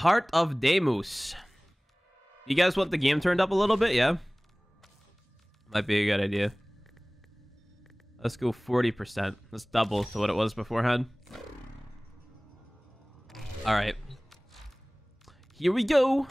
Heart of Deimos. You guys want the game turned up a little bit? Yeah. Might be a good idea. Let's go 40%. Let's double to what it was beforehand. Alright. Here we go.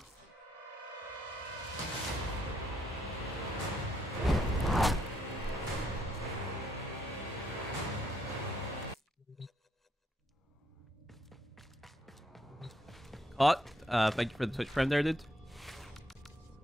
Uh, thank you for the Twitch Prime there, dude.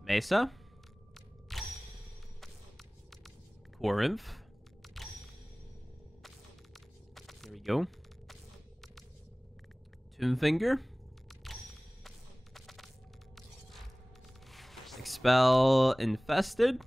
Mesa. Corinth. Here we go. Toonfinger. Expel Infested.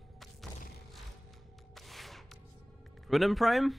Runen Prime.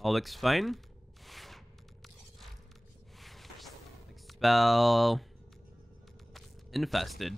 All looks fine. Expel Infested.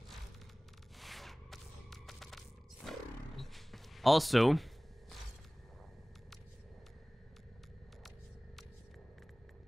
Also,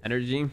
energy.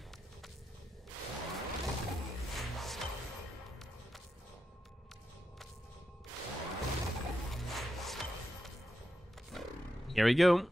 Here we go.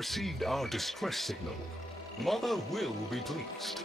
Received our distress signal. Mother will be pleased.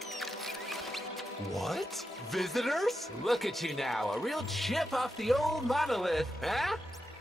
What? Visitors? Look at you now, a real chip off the old monolith, huh?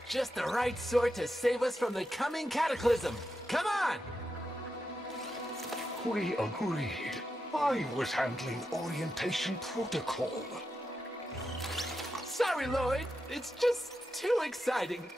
Just the right sort to save us from the coming cataclysm. Come on! We agreed. I was handling orientation protocol. Sorry, Loid. It's just too exciting.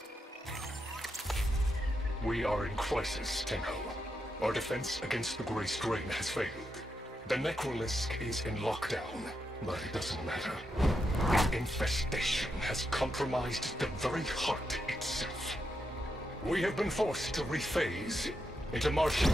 We are in crisis, Tenno. Our defense against the Grey Strain has failed. The Necralisk is in lockdown, but it doesn't matter. The infestation has compromised the very heart itself. We have been forced to rephase into Martian.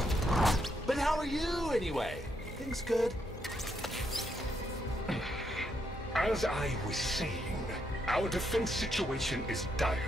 But how are you, anyway? Things good? As I was saying, our defense situation is dire.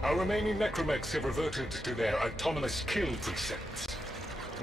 Our remaining necramechs have reverted to their autonomous kill precepts.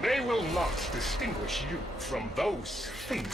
They will not distinguish you from those things.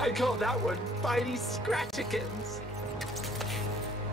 I call that one Bitey Scratchikins.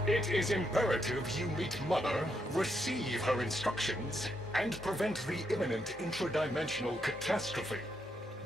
It is imperative you meet Mother, receive her instructions, and prevent the imminent intradimensional catastrophe.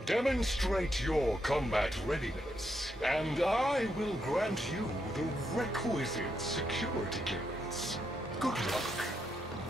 Demonstrate your combat readiness, and I will grant you the requisite security clearance. Good luck.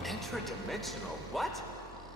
Intradimensional what?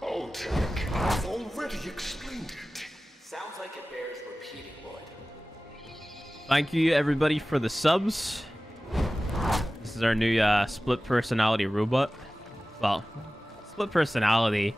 Oh, Tech, I've already explained it. Sounds like it bears repeating, Loid. Thank you everybody for the subs. This is our new uh, split personality robot. Well, split personality.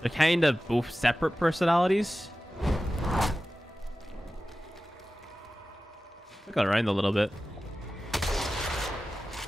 They're kind of both separate personalities. Look around a little bit.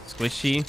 Squishy.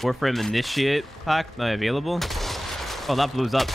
Warframe Initiate pack not available. Oh, that blows up.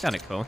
Kind of cool.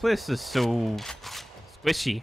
Place is so squishy.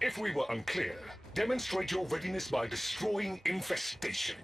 If we were unclear, demonstrate your readiness by destroying infestation.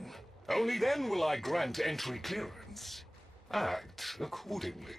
Only then will I grant entry clearance. Act accordingly.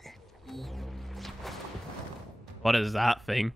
What is that thing?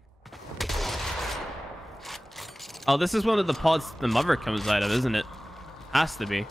Oh, this is one of the pods the mother comes out of, isn't it? Has to be.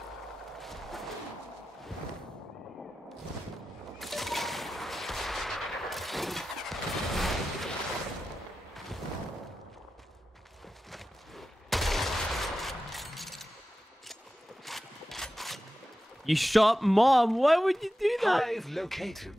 You shot mom. Why would you do that? Hive located.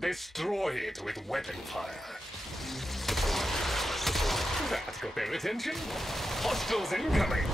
Destroy it with weapon fire. That got their attention. Hostiles incoming.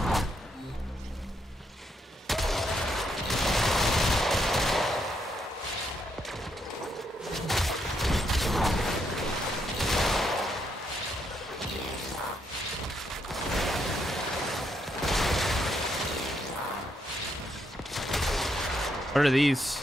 What are these?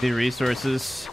The resources.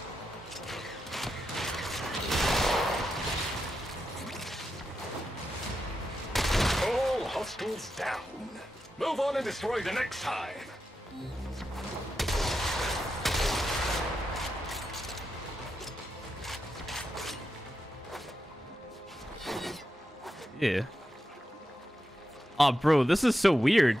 Bro, this is so weird.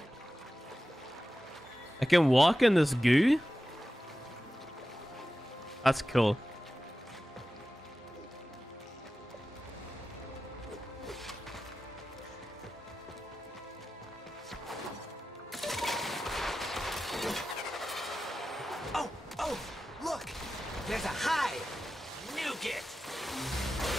I can walk in this goo? That's cool.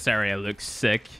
This area looks sick.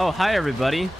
Oh, hi everybody.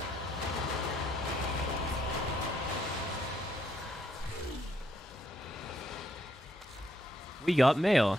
We got mail.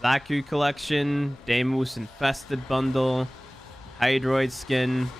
Zaku collection, Deimos infested bundle, Hydroid skin,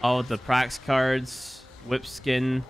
all the Prax cards, Whip skin.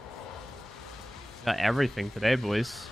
Got everything today, boys.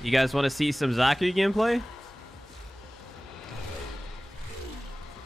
You guys want to see some Zaku gameplay?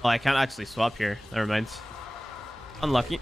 Oh, I can't actually swap here. Never mind. Unlucky.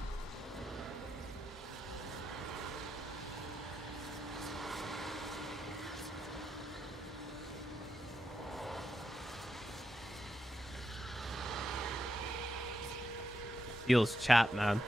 Feels chat, man.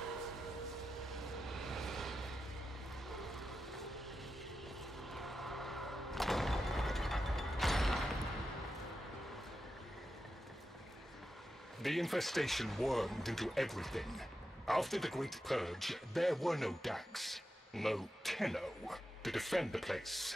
The infestation wormed into everything. After the Great Purge, there were no Dax, no Tenno to defend the place.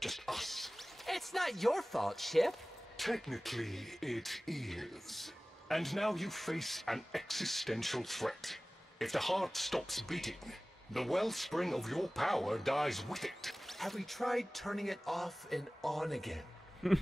Just us. It's not your fault, Chip. Technically, it is. And now you face an existential threat. If the heart stops beating, the wellspring of your power dies with it. Have we tried turning it off and on again? Is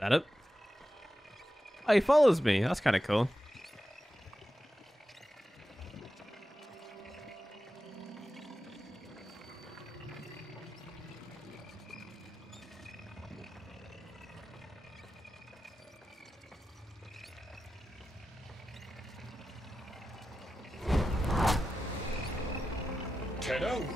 that it? Oh, he follows me. That's kind of cool.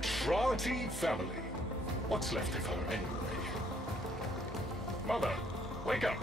Entrati family. What's left of her, anyway? Mother, wake up.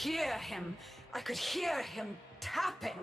Hear him. I could hear him tapping,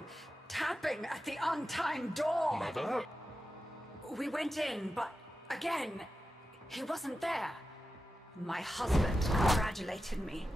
tapping at the untimed door. Mother? We went in, but again, he wasn't there. My husband congratulated me.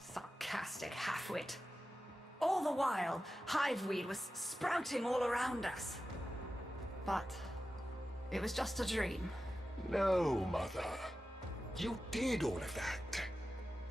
Sarcastic halfwit. All the while, hiveweed was sprouting all around us. But it was just a dream. No, Mother. You did all of that.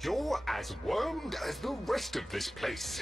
You're as wormed as the rest of this place.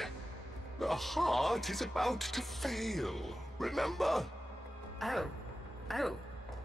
The heart is about to fail, remember? Oh, oh,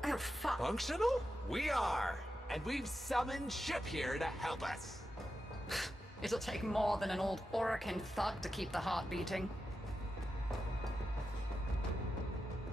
oh, fuck. Functional? We are. And we've summoned Ship here to help us. It'll take more than an old Orokin thug to keep the heart beating.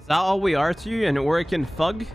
Is that all we are to you, an Orokin thug?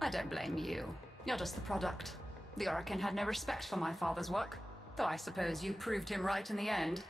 I don't blame you. You're just the product. The Orokin had no respect for my father's work, though I suppose you proved him right in the end.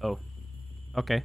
Oh. Okay.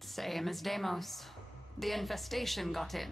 Same as Deimos. The infestation got in,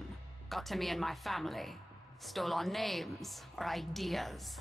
got to me and my family, stole our names, our ideas.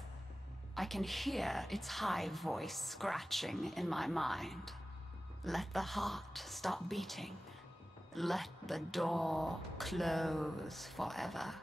I can hear its high voice scratching in my mind. Let the heart stop beating. Let the door close forever.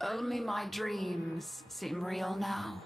Only my dreams seem real now.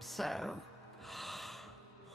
So.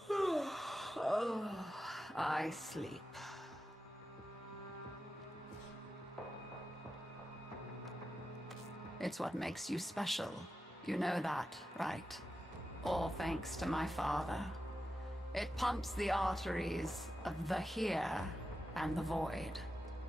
oh, I sleep. It's what makes you special. You know that, right? All thanks to my father. It pumps the arteries of the here and the void.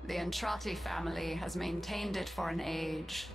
The Entrati family has maintained it for an age,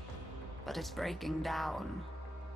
but it's breaking down,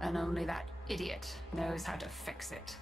and only that idiot knows how to fix it.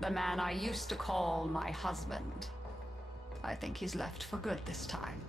The man I used to call my husband. I think he's left for good this time.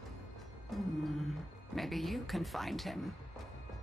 Hmm, maybe you can find him.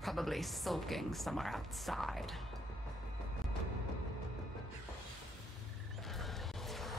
Probably sulking somewhere outside.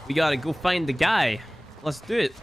We gotta go find the guy. Let's do it.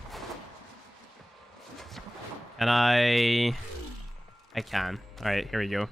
Can I... I can. Alright, here we go.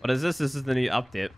What is this? This is the new update.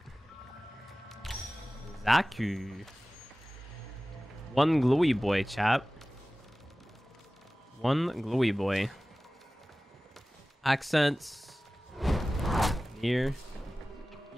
Zaku. One glowy boy, chap. One glowy boy. Accents. Here.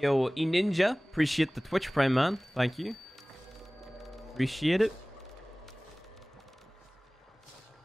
Yo, E Ninja. Appreciate the Twitch Prime, man. Thank you. Appreciate it.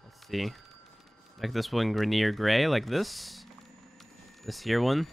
Let's Like this one, Grenier Gray, like this. This here one.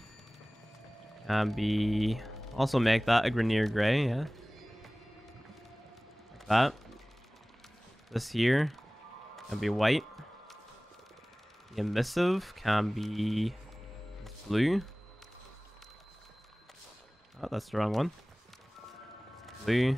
Can be... Also make that a Grenier Gray, yeah. Like that. This here can be white. The emissive can be blue. Oh, that's the wrong one. Blue.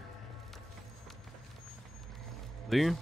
Blue.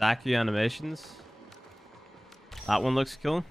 Zaku animations. That one looks cool.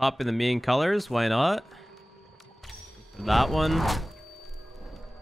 Up in the main colors, why not? That one.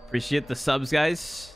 Appreciate the subs, guys.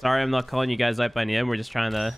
Sorry I'm not calling you guys out by name. We're just trying to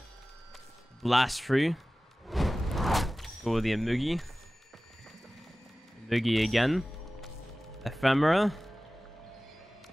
blast through. Go with the Amugi. Amugi again. Ephemera.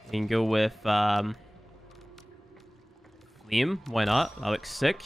You can go with um, Liam. Why not? That looks sick.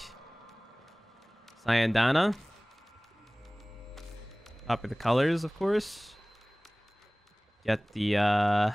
Syandana. Copy the colors, of course. Get the uh,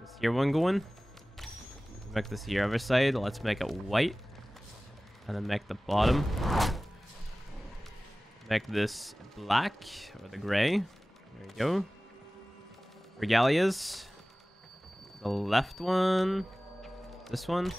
this here one going. Make this here other side. Let's make it white. And then make the bottom. Make this black or the gray. There you go. Regalias. The left one. This one.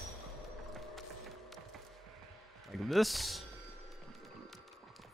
Like this.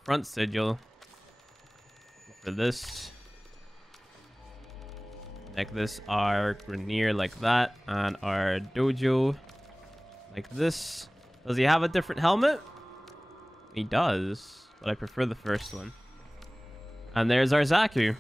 Front sigil. For this. Make this our grenier like that. And our dojo like this. Does he have a different helmet? He does, but I prefer the first one. And there's our Zaku.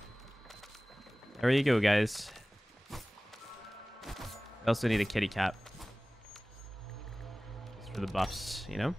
There you go, guys. We also need a kitty cat. Just for the buffs, you know?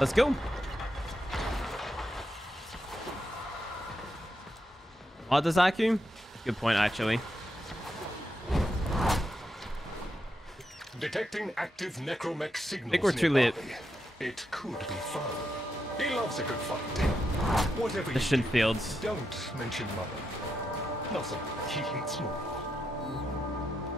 Let's go. What does Zaku? Good point, actually. Detecting active necramech signals. I think we're too late. It could be fun. He loves a good fight. Whatever you Mission do, fields. don't mention mother. Nothing. He hates more.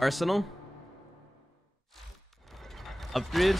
Arsenal. Upgrade.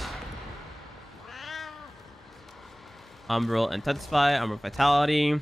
Umbral Intensify, Umbral Vitality.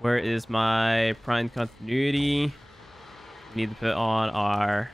Where is my Prime Continuity? We need to put on our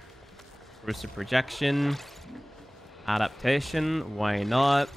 Rooster Projection. Adaptation, why not?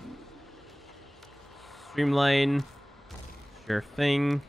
Streamline. Sure thing.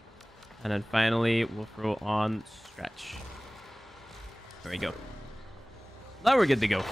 And then finally, we'll throw on Stretch. There we go. Now we're good to go.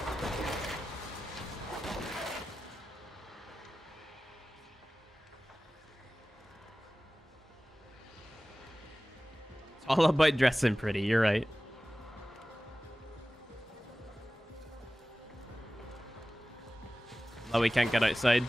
all about dressing pretty, you're right. Oh, we can't get outside.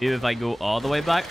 Maybe if I go all the way back.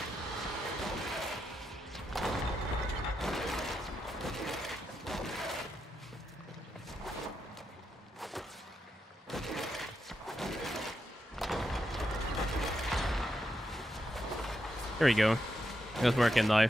There we go. It's working now.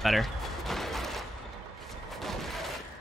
Better.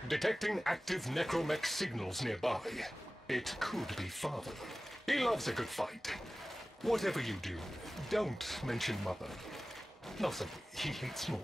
Detecting active necramech signals nearby. It could be father. He loves a good fight. Whatever you do, don't mention mother. Nothing. He hates more.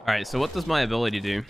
Alright, so what does my ability do?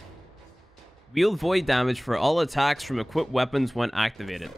Wield void damage for all attacks from equipped weapons when activated.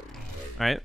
Alright.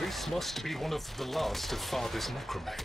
This must be one of the last of father's necramechs.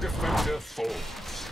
Defender falls.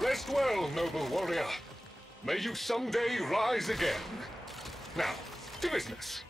Rest well, noble warrior. May you someday rise again. Now, to business.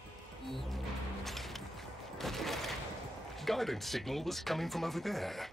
Guidance signal was coming from over there.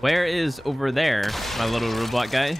Where is over there, my little robot guy?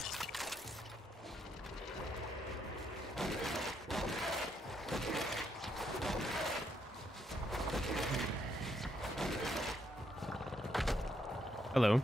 Hello.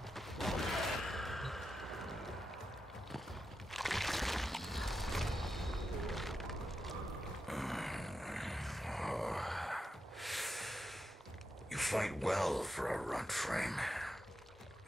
You fight well for a runt frame.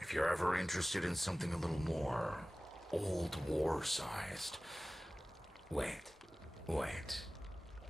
If you're ever interested in something a little more old war sized, Wait, wait.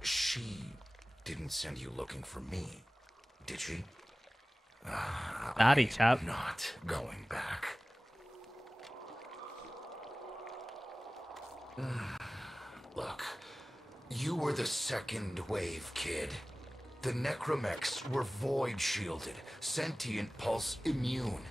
She didn't send you looking for me, did she? Daddy chap. Not going back. Look, you were the second wave, kid. The Necramechs were void shielded, sentient pulse immune.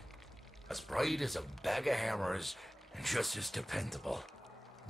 As bright as a bag of hammers and just as dependable.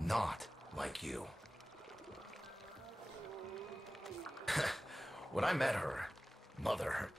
Not like you. when I met her, Mother,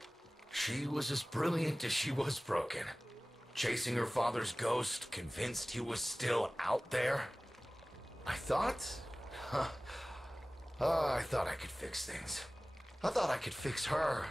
she was as brilliant as she was broken. Chasing her father's ghost, convinced he was still out there. I thought, huh, oh, I thought I could fix things. I thought I could fix her.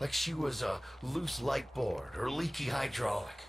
Like she was a loose light board or leaky hydraulic.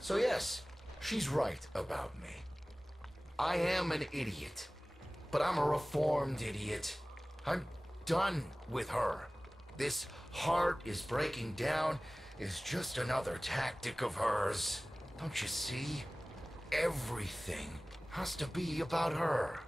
So yes, she's right about me. I am an idiot. But I'm a reformed idiot. I'm done with her. This heart is breaking down is just another tactic of hers. Don't you see? Everything has to be about her.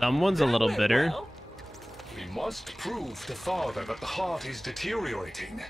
Someone's a little bitter. Well, We must prove to father that the heart is deteriorating.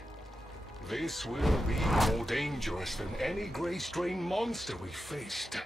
This will be more dangerous than any Grey Strain monster we faced.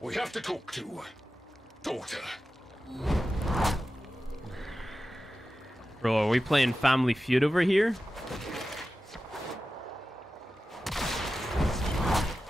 We have to talk to daughter. Bro, are we playing Family Feud over here?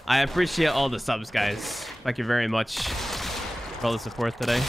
I appreciate all the subs, guys. Thank you very much for all the support today.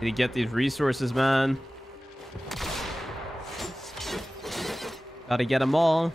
Need to get these resources, man. Gotta get them all.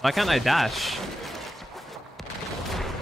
Why can't I dash?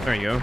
There you go.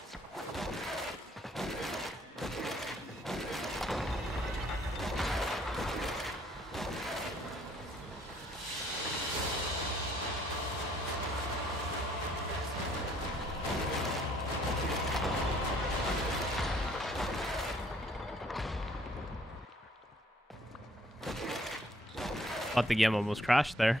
The game almost crashed there.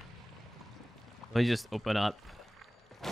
Let me just open up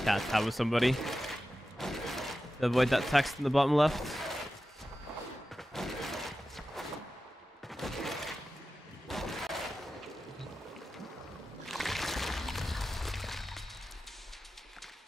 chat tab with somebody. To avoid that text in the bottom left.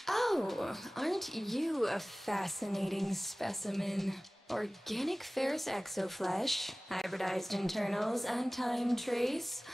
Oh, aren't you a fascinating specimen? Organic ferrous exoflesh, hybridized internals, and time trace.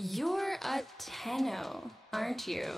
You're a Tenno, aren't you?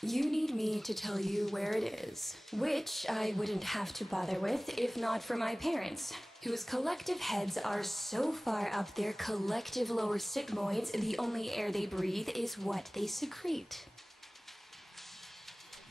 You need me to tell you where it is, which I wouldn't have to bother with if not for my parents, whose collective heads are so far up their collective lower sigmoids, the only air they breathe is what they secrete.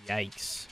Yikes.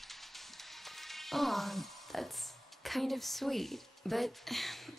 Aw, that's kind of sweet. But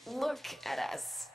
look at us.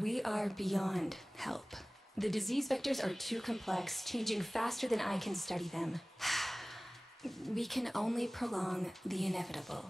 We are beyond help. The disease vectors are too complex, changing faster than I can study them. We can only prolong the inevitable.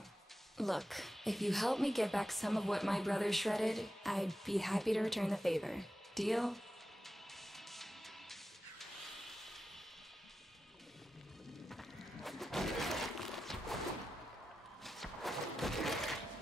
Look, if you help me get back some of what my brother shredded, I'd be happy to return the favor. Deal?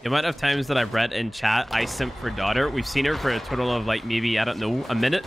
The amount of times that I've read in chat, I simp for daughter, we've seen her for a total of like maybe, I don't know, a minute.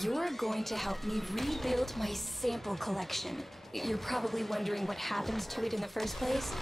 You're going to help me rebuild my sample collection. You're probably wondering what happens to it in the first place.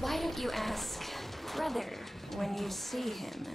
Why don't you ask brother when you see him.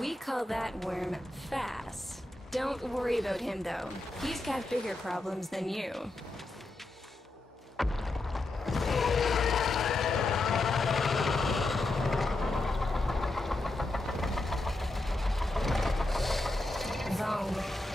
We call that worm Fass. Don't worry about him though. He's got bigger problems than you.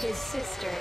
His sister,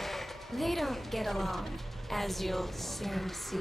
they don't get along, as you'll soon see.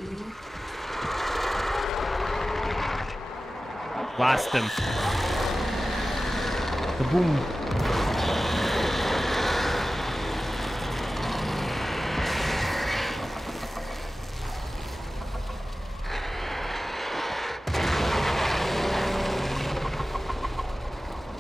Blast him. Kaboom.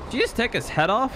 Did you just take his head off?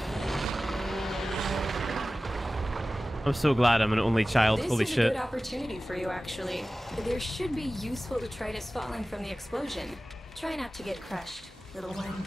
I'm so glad I'm an only child. This Holy is a shit. good opportunity for you, actually. There should be useful detritus falling from the explosion. Try not to get crushed, little one.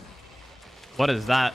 What is that?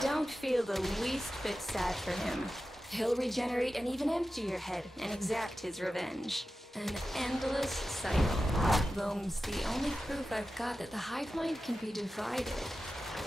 Don't feel the least bit sad for him. He'll regenerate and even empty your head and exact his revenge. An endless cycle. Thome's the only proof I've got that the hive mind can be divided.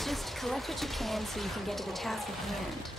Just collect what you can so you can get to the task at hand.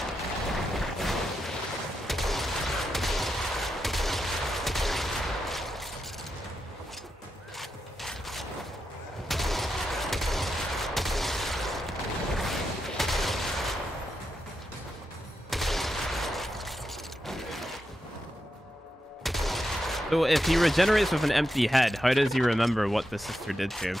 If he regenerates with an empty head, how does he remember what the sister did to him?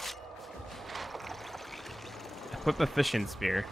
Equip a fishing spear.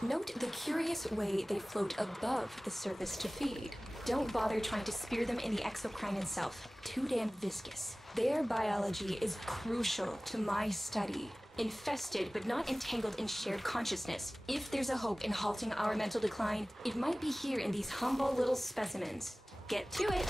Note the curious way they float above the surface to feed. Don't bother trying to spear them in the exocrine itself. Too damn viscous. Their biology is crucial to my study. Infested but not entangled in shared consciousness. If there's a hope in halting our mental decline, it might be here in these humble little specimens. Get to it.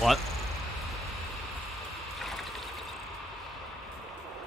What?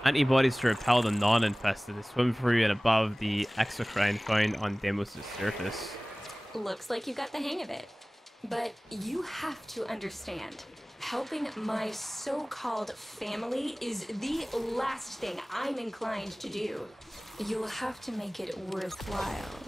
Antibodies to repel the non-infested swim through and above the exocrine found on Deimos' surface. Looks like you got the hang of it. But you have to understand, helping my so called family is the last thing I'm inclined to do. You'll have to make it worthwhile.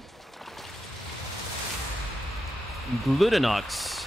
Glutinox.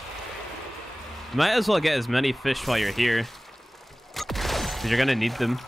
Might as well get as many fish while you're here. Because you're gonna need them.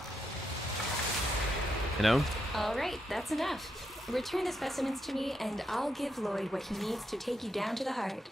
You know? Alright, that's enough. Return the specimens to me, and I'll give Loid what he needs to take you down to the heart.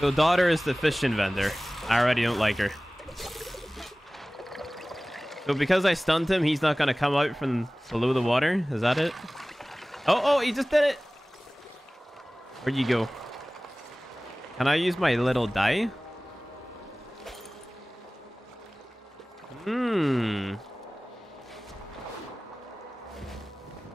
So daughter is the fishing vendor. I already don't like her. So because I stunned him, he's not gonna come out from below the water? Is that it? Oh, oh, he just did it! Where'd you go? Can I use my little die? Hmm.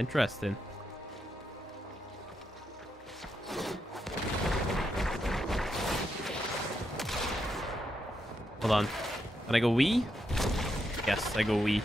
Interesting. Hold on. Can I go wee? Yes, I go wee.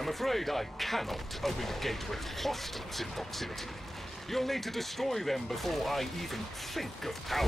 I'm afraid I cannot open the gate with hostiles in proximity. You'll need to destroy them before I even think of power.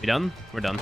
We done? We're done.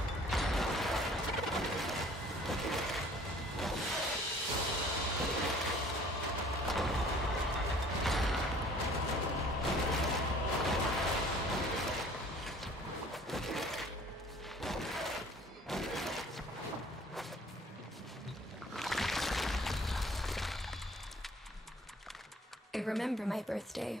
Remember my birthday.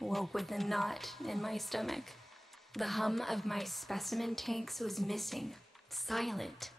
Woke with a knot in my stomach. The hum of my specimen tanks was missing, silent.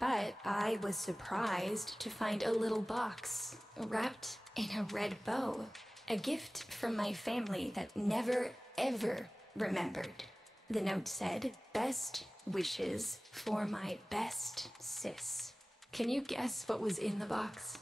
But I was surprised to find a little box wrapped in a red bow. A gift from my family that never, ever remembered. The note said, Best wishes for my best sis. Can you guess what was in the box?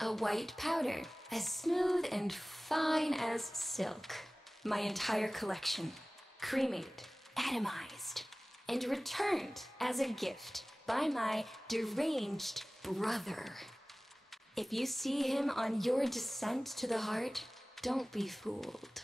A white powder, as smooth and fine as silk. My entire collection, cremated, atomized, and returned as a gift by my deranged brother. If you see him on your descent to the heart, don't be fooled.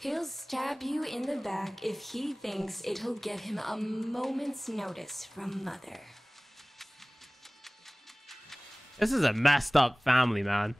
He'll stab you in the back if he thinks it'll get him a moment's notice from Mother. This is a messed up family, man.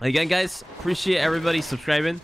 Again, guys, appreciate everybody subscribing.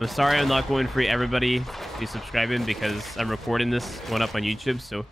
I'm sorry I'm not going for everybody be subscribing because I'm recording this going up on YouTube, so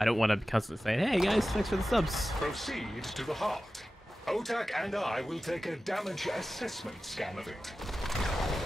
I don't want to be constantly saying, hey guys, thanks for the subs. Proceed to the heart. Otak and I will take a damage assessment scan of it.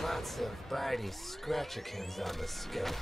Lots of bitey scratchikins on the scope.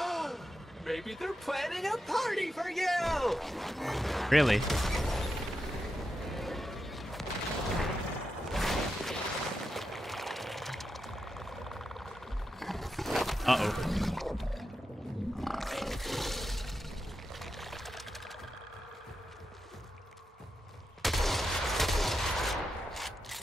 Oh, Maybe they're planning a party for you! Really? Uh-oh.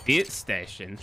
Beat station.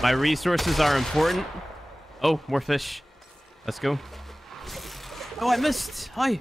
My resources are important. Oh, more fish. Let's go. Oh, I missed. Hi.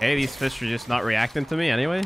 Hey, these fish are just not reacting to me anyway.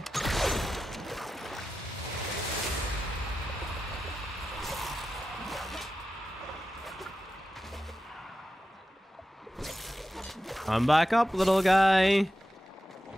Come back up, little guy.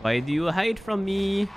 Why do you hide from me?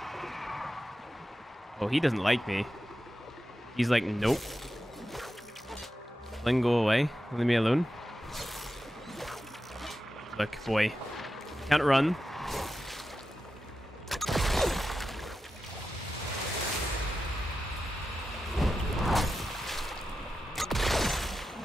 Oh, he doesn't like me. He's like, nope. Then go away. Leave me alone. Look, boy. Can't run.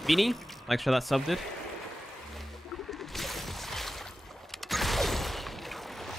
Beanie, make sure that sub did.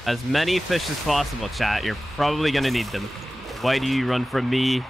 As many fish as possible, chat. You're probably gonna need them. Why do you run from me?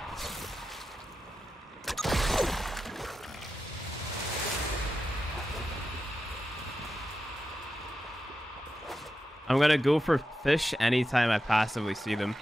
I'm gonna go for fish anytime I passively see them.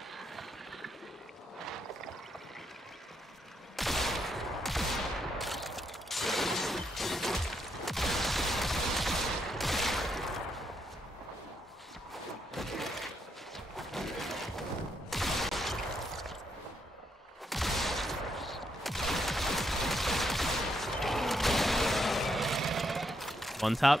Top.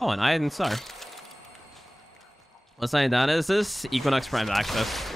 Oh, an Iron Star. What sign down is this? Equinox Prime Access.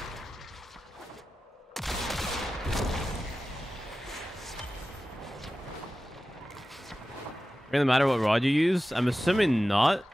Really matter what rod you use? I'm assuming not.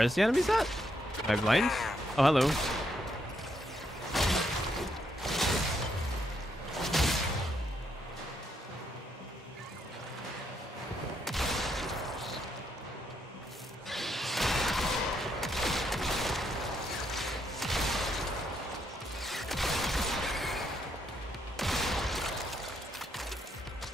Where's the enemies at? Am I blind? Oh, hello.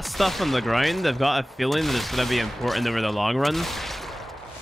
Fast stuff on the ground, I've got a feeling that it's going to be important over the long run.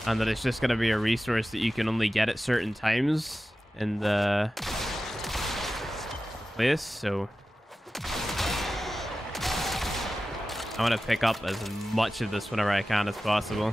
And that it's just going to be a resource that you can only get at certain times in the place. So I want to pick up as much of this whenever I can as possible.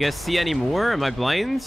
You guys see any more? Am I blind? I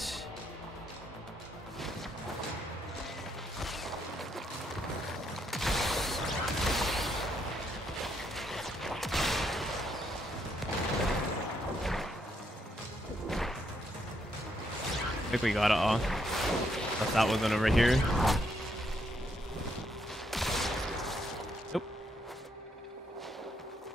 think we got it all. That's that one over here. Nope.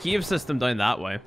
Kiev system down that way.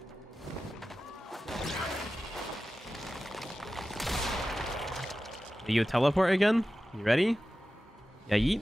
Do you teleport again? You ready? Yeah, yeet.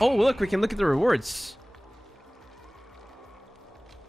Oh, look, we can look at the rewards.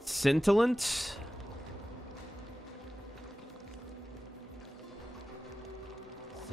Scintillant.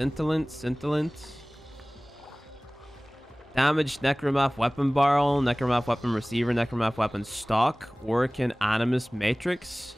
Scintillant, scintillant. Damage, Necramech weapon barrel, Necramech weapon receiver, Necramech weapon stock, Working Animus matrix,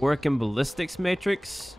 Working ballistics matrix,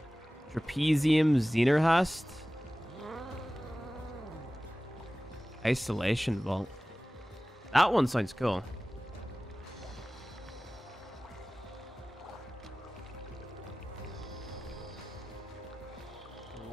Trapezium Xenorhast, Isolation vault. That one sounds cool.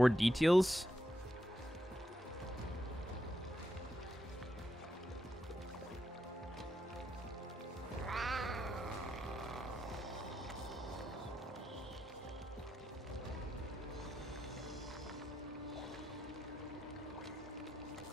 More details.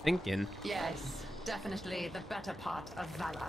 Thinking. Yes, definitely the better part of valor.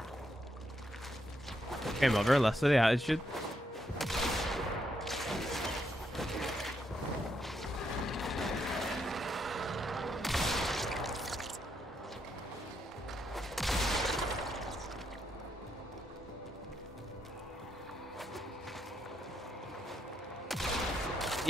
Came over, less of the attitude.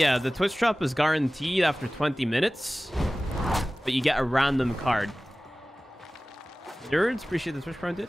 Yeah, the Twitch drop is guaranteed after 20 minutes, but you get a random card. Nerds, appreciate the Twitch Prime did.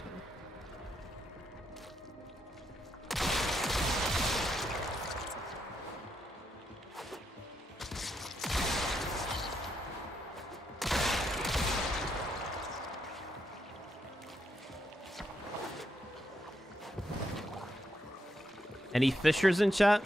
Any fishers in chat?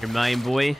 Your mine boy.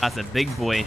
That's a big boy.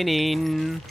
Mining.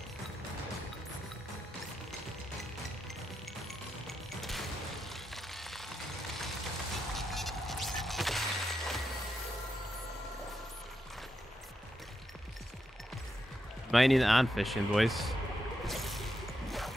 Mining and fishing, boys.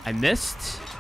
I missed.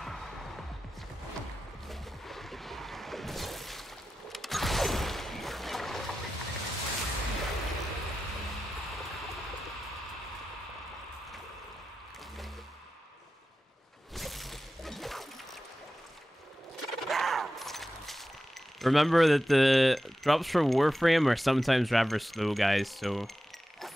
Remember that the drops from Warframe are sometimes rather slow, guys, so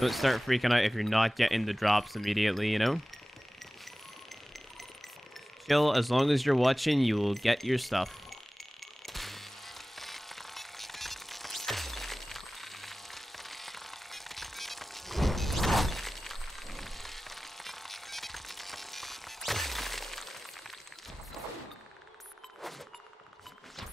don't start freaking out if you're not getting the drops immediately, you know? Chill, as long as you're watching, you will get your stuff.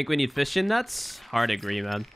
Think we need fishing nets? Hard agree, man.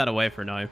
That away for now.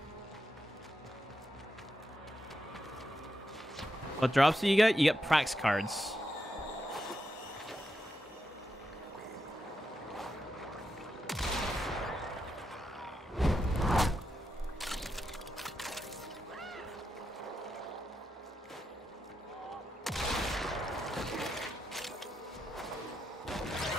What drops do you get? You get Prax cards.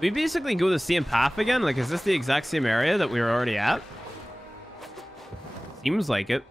We basically go the same path again? Like, is this the exact same area that we were already at? Seems like it.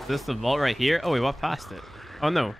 Is this the vault right here? Oh, we walked past it. Oh, no.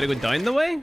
Gotta go down the way?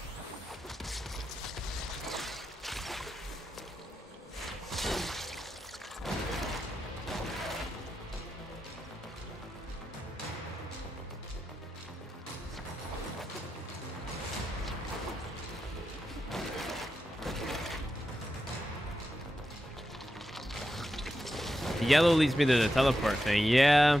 Yellow leads me to the teleport thing. Yeah.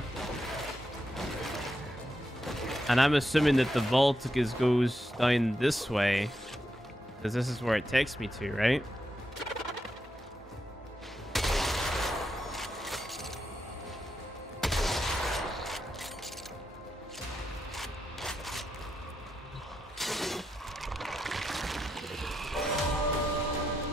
And I'm assuming that the vault is, goes down this way. Because this is where it takes me to, right?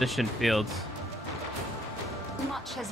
Mission fields.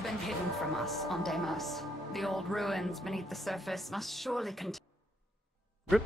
Been hidden from us on Deimos. The old ruins beneath the surface must surely contain. Rip.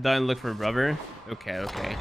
Down look for rubber. Okay, okay.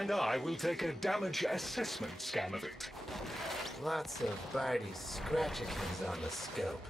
And I will take a damage assessment scan of it. Lots of Barty Scratchikins on the scope.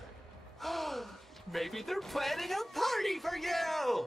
Maybe they're planning a party for you!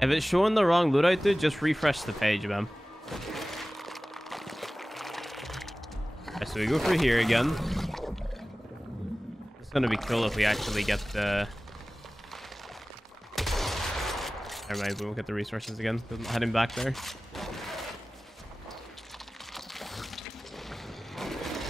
If it's showing the wrong loadout, dude, just refresh the page, man. Alright, so we go through here again. It's gonna be cool if we actually get the... Never mind, we won't get the resources again. Heading back there.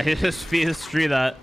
I just that.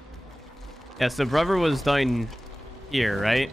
Yeah, so brother was down here, right?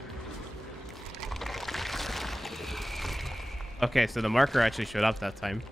Okay, so the marker actually showed up that time.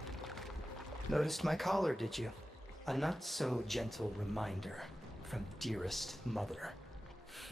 Noticed my collar, did you? A not so gentle reminder from dearest mother.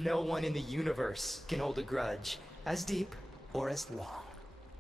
No one in the universe can hold a grudge as deep or as long.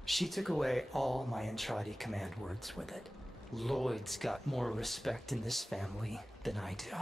She took away all my Entrati command words with it. Loid's got more respect in this family than I do.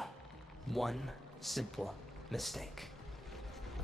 One simple mistake.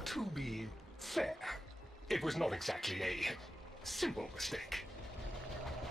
To be fair, it was not exactly a simple mistake.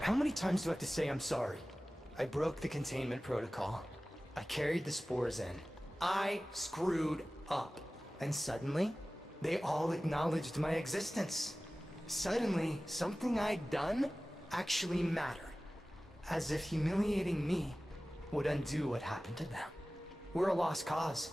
How many times do I have to say I'm sorry? I broke the containment protocol. I carried the spores in. I screwed up. And suddenly, they all acknowledged my existence. Suddenly, something I'd done actually mattered. As if humiliating me would undo what happened to them. We're a lost cause.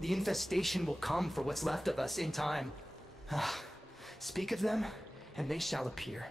The infestation will come for what's left of us in time. Ah, speak of them, and they shall appear.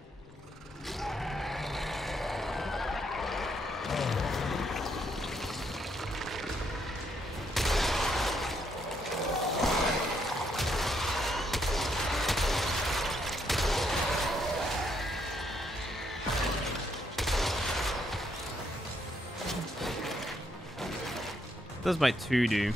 Does my two do?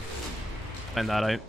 Find that out.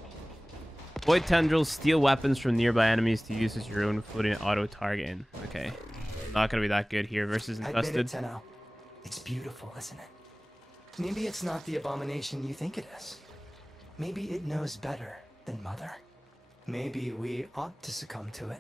Void tendrils steal weapons from nearby enemies to use as your own, floating auto targeting. Okay. Not gonna be that good here versus Admit it, infested. Tenno. It's beautiful, isn't it? Maybe it's not the abomination you think it is. Maybe it knows better than Mother. Maybe we ought to succumb to it.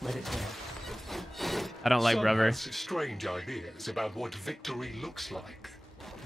Let it win. I don't like Some rubber. strange ideas about what victory looks like.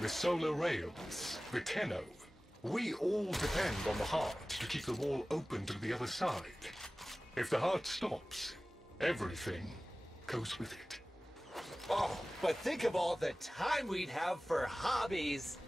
The solar rails, the Tenno. We all depend on the heart to keep the wall open to the other side. If the heart stops, everything goes with it. Oh, but think of all the time we'd have for hobbies.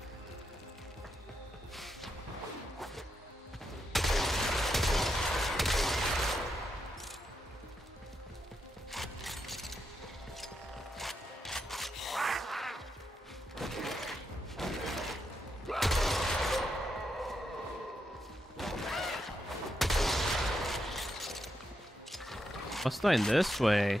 What's going this way?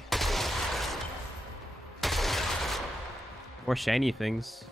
More shiny things.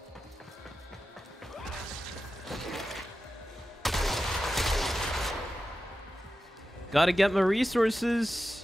Gotta get my resources.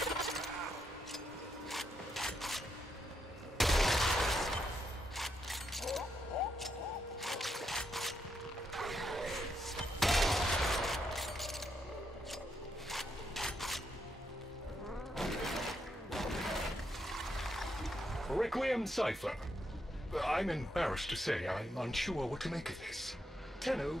I'm embarrassed to say I'm unsure what to make of this. Tenno,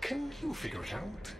can you figure it out?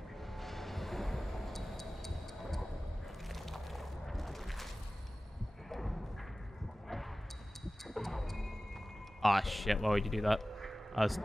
Ah shit, why would you do that? I was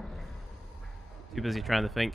too busy trying to think.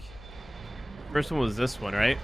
First one was this one, right?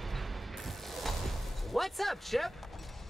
What's up, Chip?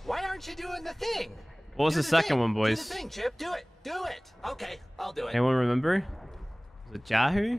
Why aren't you doing the thing? What was Do the second thing. one, boys? Do the thing, Chip. Do it. Do it. Okay, I'll do it. Anyone remember? Was it Yahoo?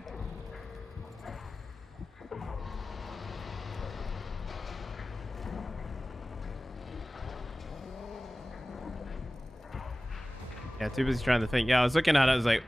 Yeah, too busy trying to think. Yeah, I was looking at it. I was like,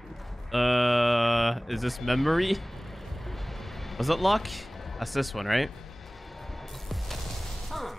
uh, is this memory? Was it luck? That's this one, right? Hmm.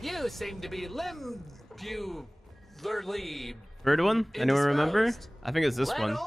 You seem to be limbularly Third one? Anyone remember? I think it's this Let one.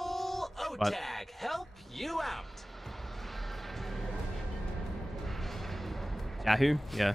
But- help you out. Yahoo? Yeah.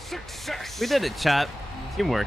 Success! We did it, chat. Teamwork.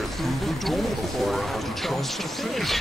Get through the door before I had a chance to finish.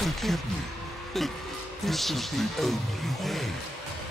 Forgive me, but this is the only way.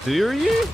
Do you?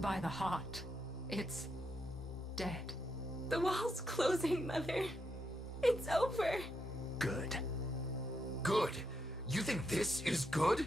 By the heart. It's dead. The wall's closing, Mother. It's over. Good. Good. You think this is good?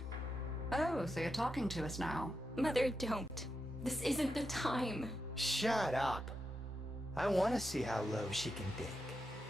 Oh, so you're talking to us now. Mother, don't. This isn't the time. Shut up. I want to see how low she can dig.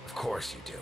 Of course you do.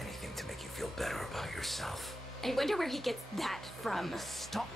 Anything to make you feel better about yourself. I wonder where he gets that from. Stop.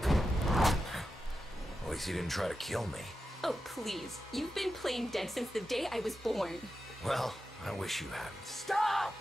At least he didn't try to kill me. Oh, please. You've been playing dead since the day I was born. Well, I wish you hadn't. Stop!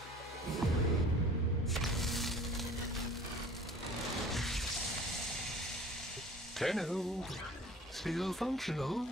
Tenno, still functional.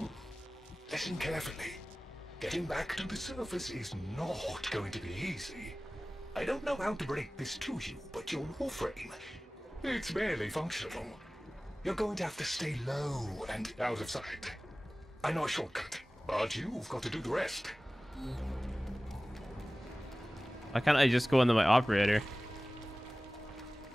Listen carefully. Getting back to the surface is not going to be easy. I don't know how to break this to you, but your warframe, it's barely functional. You're going to have to stay low and out of sight. I know a shortcut, but you've got to do the rest. Why can't I just go into my operator?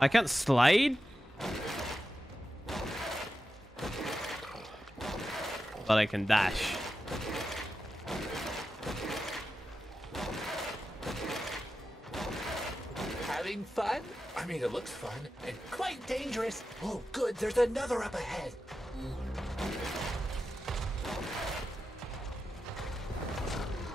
I can't slide? But I can dash. Having fun? I mean, it looks fun and quite dangerous. Oh, good, there's another up ahead.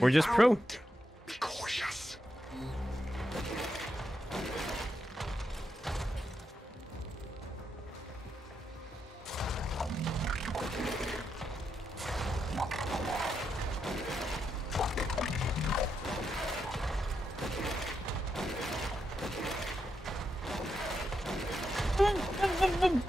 We're just pro. Be cautious.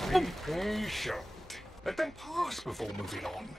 Be patient. Let them pass before moving on.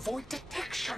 Avoid detection.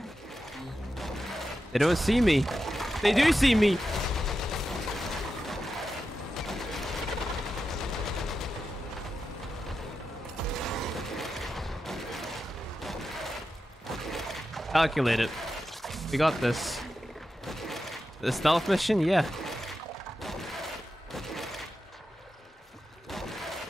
They don't see me. They do see me. Calculate it. We got this. The stealth mission? Yeah.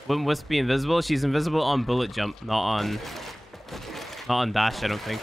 Wouldn't Wisp be invisible? She's invisible on bullet jump, not on... Not on dash, I don't think.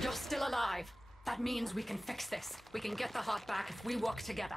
You're still alive. That means we can fix this. We can get the heart back if we work together.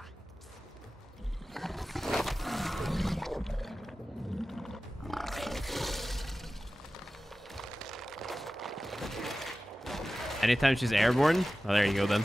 Anytime she's airborne? Oh, there you go then.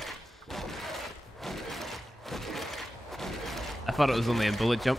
I thought it was only a bullet jump.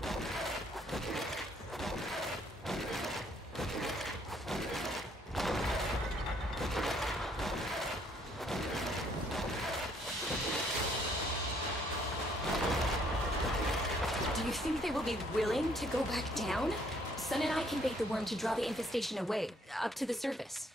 Do you think they will be willing to go back down? Son and I can bait the worm to draw the infestation away, up to the surface.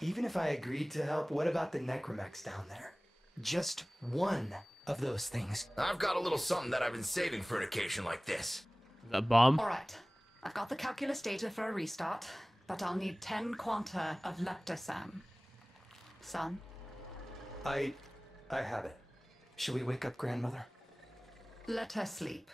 Even if I agreed to help, what about the necramechs down there? Just one of those things. I've got a little something that I've been saving for an occasion like this. The bomb? All right. I've got the calculus data for a restart, but I'll need 10 quanta of leptosam. Son, I. I have it. Should we wake up grandmother? let her sleep.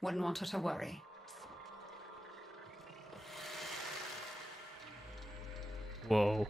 Wouldn't want her to worry. Whoa.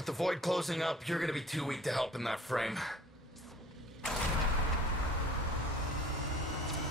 With the void closing up, you're gonna be too weak to help in that frame.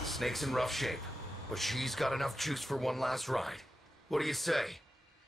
Snake's in rough shape, but she's got enough juice for one last ride. What do you say?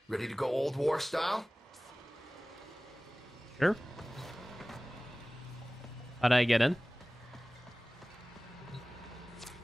Ready to go old war style? Sure. How'd I get in?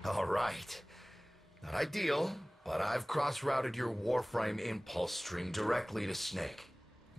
All right. Not ideal, but I've cross-routed your Warframe impulse string directly to Snake.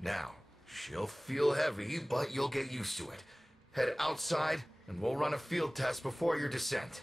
Now, she'll feel heavy, but you'll get used to it. Head outside, and we'll run a field test before your descent.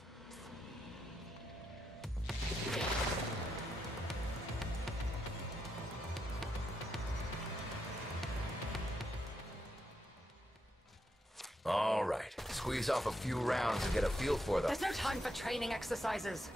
All right, squeeze off a few rounds and get a feel for them. There's no time for training exercises.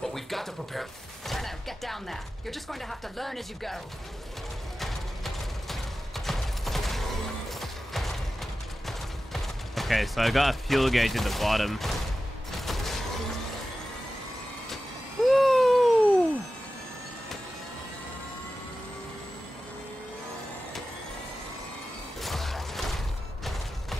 but we've got to prepare. Tenno, get down there. You're just going to have to learn as you go. Okay, so I got a fuel gauge at the bottom.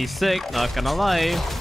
Pretty sick, not gonna lie.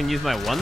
Can use my one.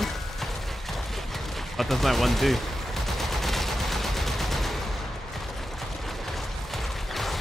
What does my one do?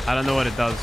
I don't know what it does.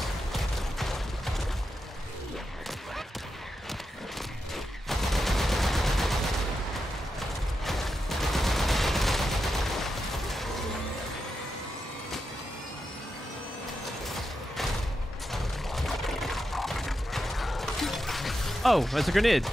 Oh, that's a grenade.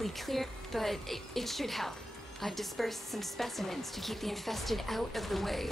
Exactly clear, but it, it should help. I've dispersed some specimens to keep the infested out of the way.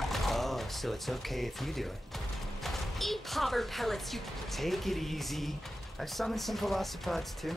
Oh, so it's okay if you do it. Eat popper pellets, you. Take it easy. I've summoned some velocipods too.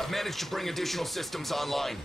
I've managed to bring additional systems online.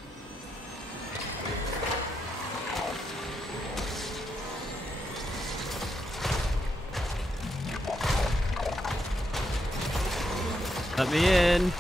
Let me in.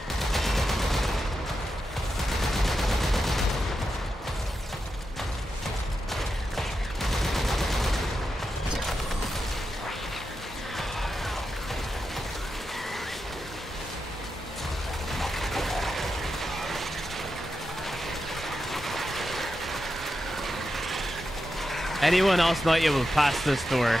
Anyone else not able to pass this door?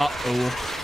Uh-oh.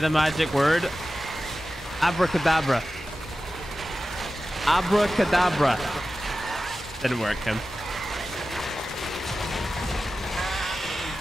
Say the magic word. Abracadabra. Abracadabra. Didn't work, him.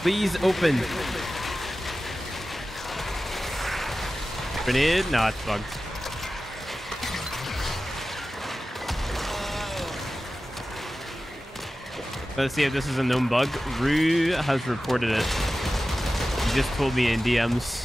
Please open. Grenade? No, it's bugged. Let's see if this is a known bug. Rue has reported it. He just told me in DMs.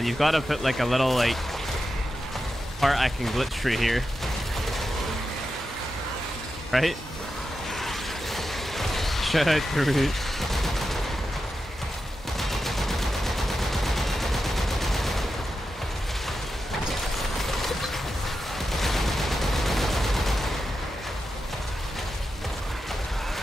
You've got to put like a little like part I can glitch through here. Right? Shout out to Root.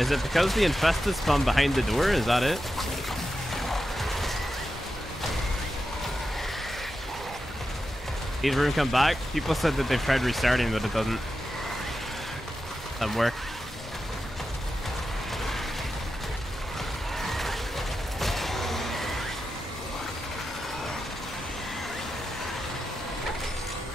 Is it because the infested spawn behind the door? Is that it? These room come back. People said that they've tried restarting, but it doesn't. Doesn't work.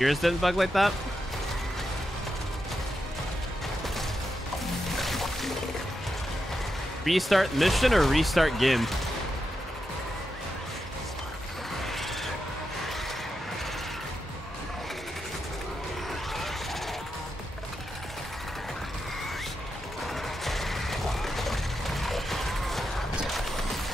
Yours didn't bug like that? Restart mission or restart game?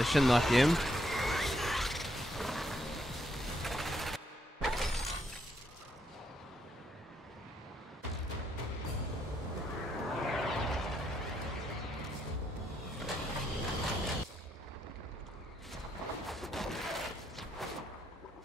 Mission not game.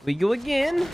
We go again.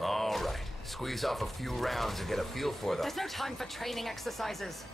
All right. Squeeze off a few rounds and get a feel for them. There's no time for training exercises.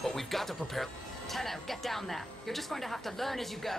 But we've got to prepare. Tenno, get down there. You're just going to have to learn as you go.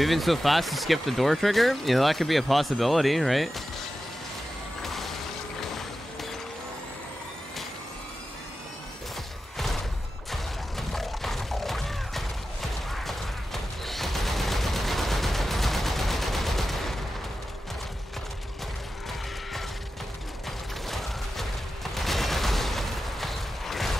Moving so fast to skip the door trigger? You know, that could be a possibility, right?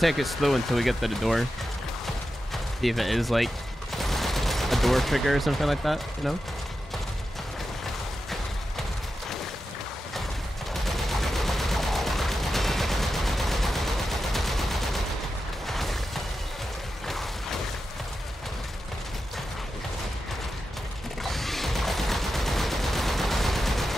Take it slow until we get to the door. See if it is like a door trigger or something like that, you know?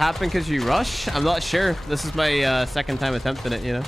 Happen because you rush? I'm not sure. This is my uh, second time attempting it, you know?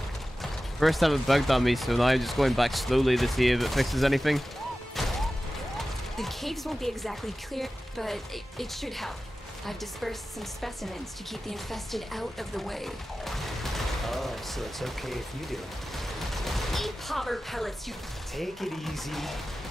First time it bugged on me, so now I'm just going back slowly to see if it fixes anything. The caves won't be exactly clear, but it, it should help. I've dispersed some specimens to keep the infested out of the way. Oh, so it's okay if you do. Eat popper pellets, you Take it easy.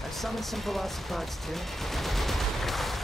I've summoned some velocipods too.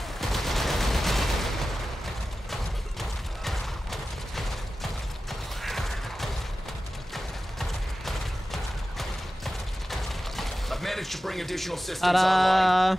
I've managed to bring additional systems online.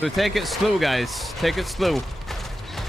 So take it slow, guys. Take it slow.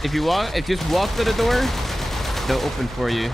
If you walk, if you just walk to the door, they'll open for you.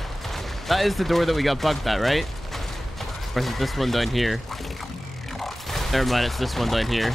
That is the door that we got bugged at, right? Or is it this one down here? Never mind, it's this one down here.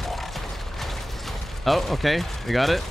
Oh, okay. We got it.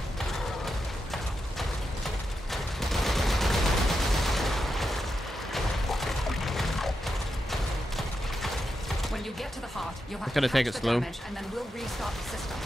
It's gonna take it slow. damage, and then we'll restart the system.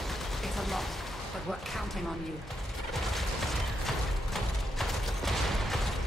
It's a lot, but we're counting on you.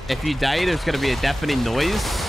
If you die, there's gonna be a deafening noise.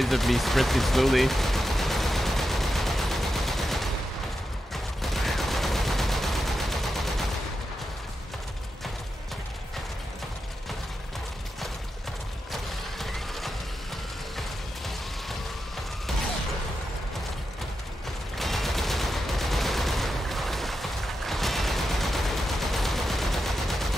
Noise of me sprinting slowly.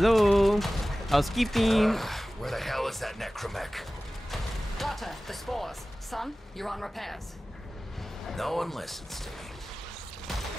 Hello. Housekeeping. Ah, where the hell is that necramech? Clutter, the spores. Son, you're on repairs. No one listens to me.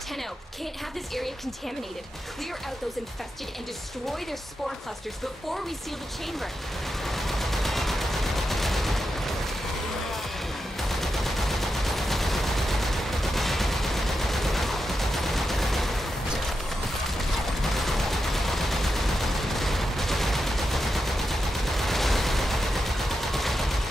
Tenno, can't have this area contaminated. Clear out those infested and destroy their spore clusters before we seal the chamber.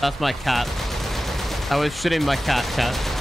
That's my cat. I was shooting my cat, cat.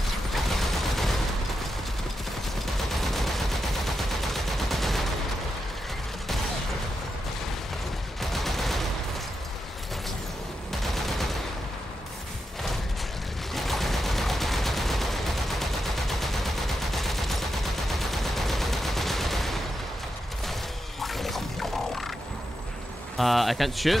Can't shoot.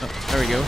Oh, there we go.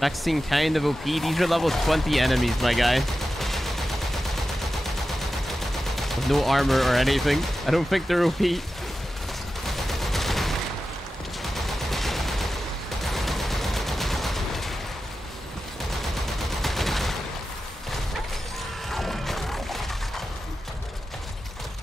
Next scene kind of OP. These are level 20 enemies, my guy. With no armor or anything. I don't think they're OP.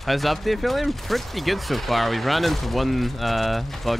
How's the update feeling? Pretty good so far. We ran into one uh, bug.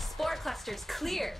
Spore clusters clear.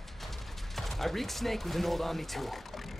I reek snake with an old Omni tool.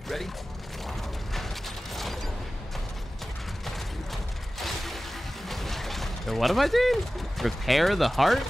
Ready? So what am I doing? Repair the heart?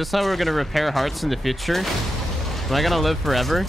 This how we're gonna repair hearts in the future? Am I gonna live forever?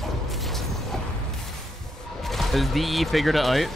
Has DE figured it out?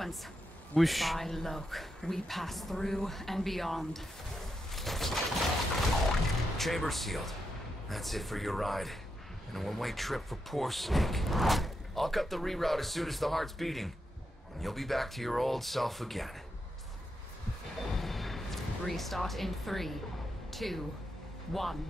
Sequence. Whoosh. By Loke, we pass through and beyond. Chamber sealed. That's it for your ride. And a one-way trip for poor Snake. I'll cut the reroute as soon as the heart's beating. And you'll be back to your old self again. Restart in three, two, one.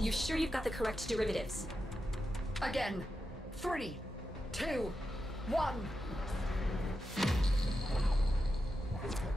You sure you've got the correct derivatives? Again. Three, two, one.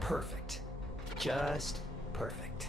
Perfect. Just perfect.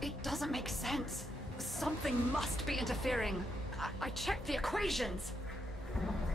It doesn't make sense. Something must be interfering. I, I checked the equations.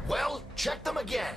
Well, check them again.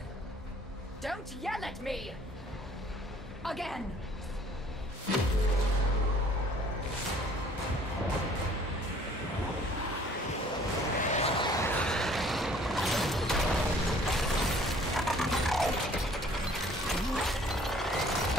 Don't yell at me! Again!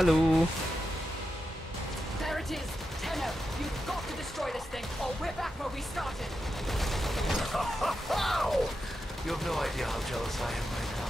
Hello. There it is! Tenno, you've got to destroy this thing, or we're back where we started! You have no idea how jealous I am right now.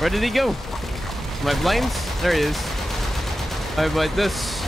Where did he go? My blinds? There he is. How about this?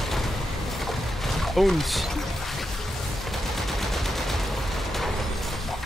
Owns.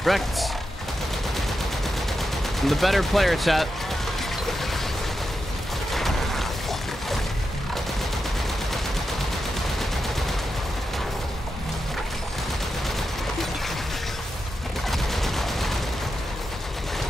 Wrecked. I'm the better player, chat.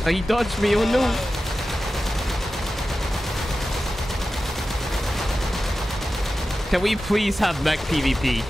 He dodged me. Oh no. Can we please have mech PvP?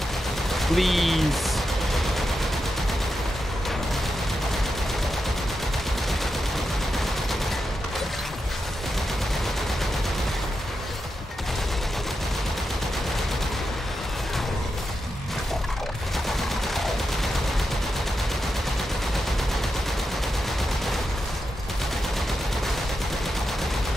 Please.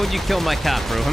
Would you kill my cat, Rohan?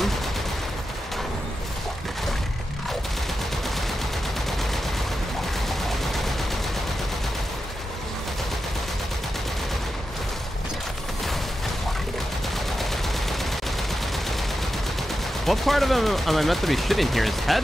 What part of him am I meant to be shooting here? His head?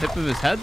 Tip of his head?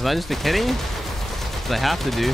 Am I just a kitty? I have to do.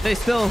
Stay still.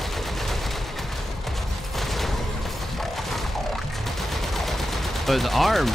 Oh, his arm.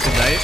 Good night.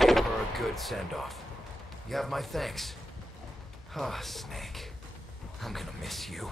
Gave her a good send-off. You have my thanks. Ah, Snake. I'm gonna miss you.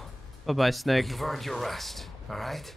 Bye bye, Snake. You've earned your rest, alright?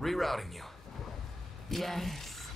Rerouting you. Yes.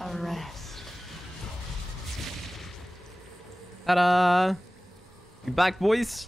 A rest. Ta-da! You back, boys?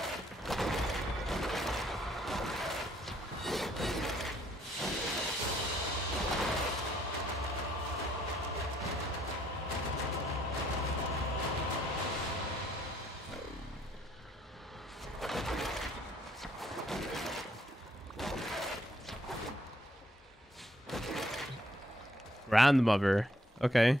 Grandmother. Okay.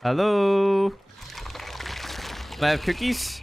Hello. Can I have cookies?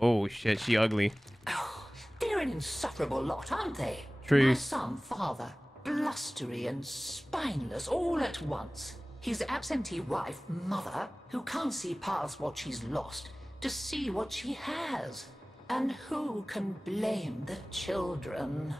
Oh shit, she ugly. Oh, they're an insufferable lot, aren't they? True. My son, father, blustery and spineless all at once. His absentee wife, mother, who can't see past what she's lost to see what she has. And who can blame the children?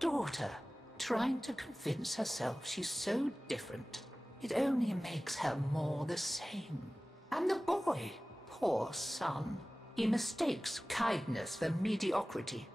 Daughter, trying to convince herself she's so different. It only makes her more the same. And the boy, poor son, he mistakes kindness for mediocrity.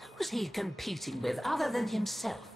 Who's he competing with other than himself?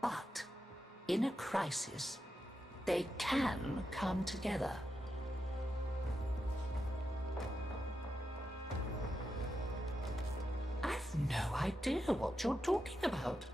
But in a crisis, they can come together. I've no idea what you're talking about.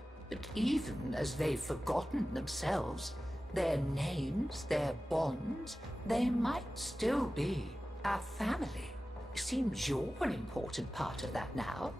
Even as they've forgotten themselves, their names, their bonds, they might still be a family. Seems you're an important part of that now.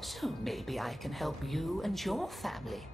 So maybe I can help you and your family.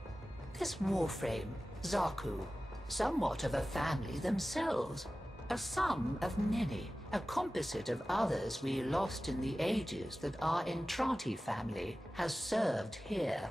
This Warframe, Xaku, somewhat of a family themselves. A sum of many, a composite of others we lost in the ages that our Entrati family has served here.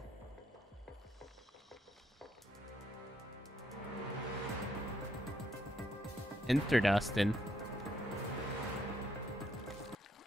Enter Dustin.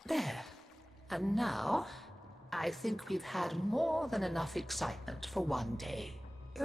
There. And now, I think we've had more than enough excitement for one day.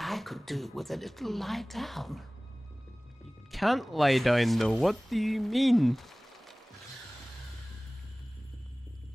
I could do with a little lie down. You can't lie down though. What do you mean?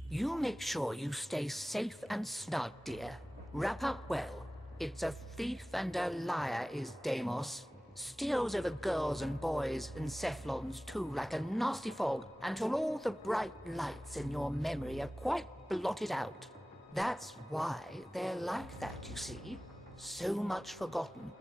You make sure you stay safe and snug, dear. Wrap up well. It's a thief and a liar is Deimos. Steals over girls and boys and Cephalons too like a nasty fog until all the bright lights in your memory are quite blotted out. That's why they're like that, you see. So much forgotten.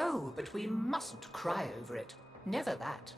Oh, but we mustn't cry over it. Never that.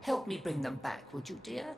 Help me bring them back, would you, dear?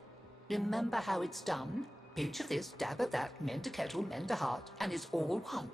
Remember how it's done? Pinch of this, dab of that, mend a kettle, mend a heart, and it's all one.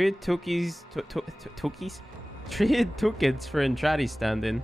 Trade tokens, to, to, to, tokens? Trade tokens for Entrati stand-in.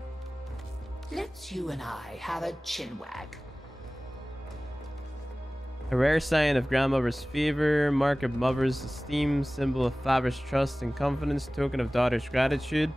Let's you and I have a chinwag. A rare sign of grandmother's favor, mark of mother's esteem, symbol of father's trust and confidence, token of daughter's gratitude,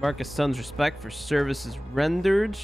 mark of son's respect for services rendered.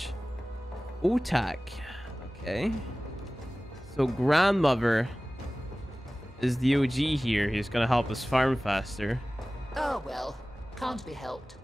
Otak. Okay. So grandmother is the OG here. He's gonna help us farm faster. Oh well, can't be helped.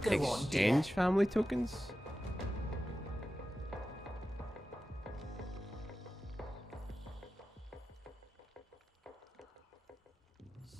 Go on. Exchange family tokens?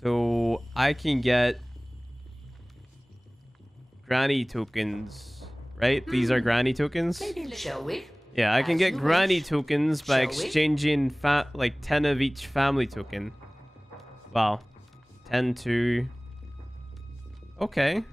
So I can get granny tokens, right? These are hmm. granny tokens. Shall we? Yeah, I can As get granny wish. tokens by Shall exchanging fa- like 10 of each family token. Wow. 10 to... Okay.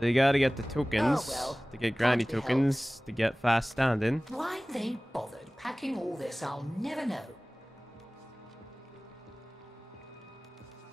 So you gotta get the tokens Oh, well, to get granny can't helped. tokens to get fast standing. Why they bothered packing all this, I'll never know.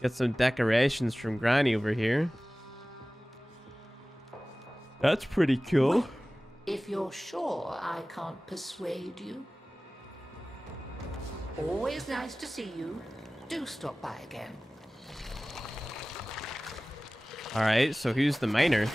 Get some decorations from granny over here. That's pretty cool. If you're sure I can't persuade you. Always nice to see you. Do stop by again. Alright, so who's the miner?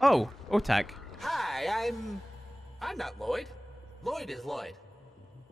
Oh, Otak. Hi, I'm. I'm not Loid. Loid is Loid.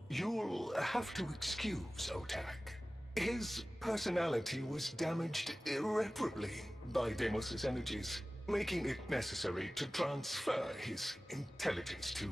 You'll have to excuse Otak. His personality was damaged irreparably by Deimos's energies, making it necessary to transfer his intelligence to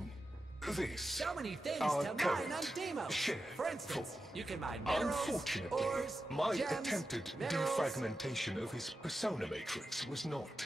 this. So many things Our to mine on Demo. For instance, form. you can mine minerals, Unfortunately, ores, my gems, attempted minerals. defragmentation of his persona matrix was not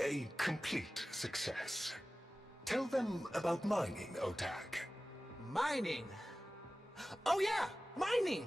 a complete success. Tell them about mining, Otak. Mining. Oh yeah, mining.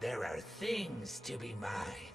There are things to be mined.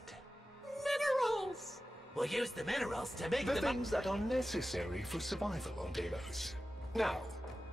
Minerals. We'll use the minerals to make The the. things that are necessary for survival on Deimos. Now,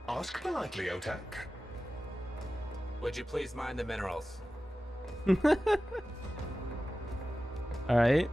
ask politely, Otak. Would you please mine the minerals? Alright.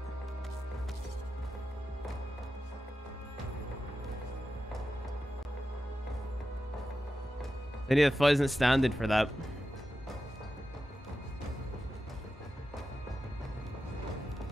They need a pleasant standard for that.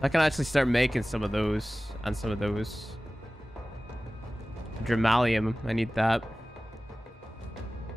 I can actually start making some of those and some of those. Dramalium, I need that.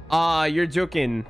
Ah, you're joking.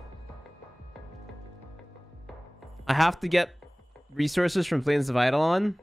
I have to get resources from Plains of Eidolon.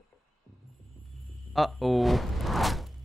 Uh-oh.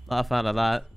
Not a fan of that.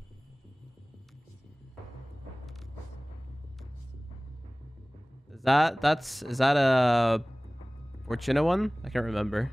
Is that, that's, is that a Fortuna one? I can't remember.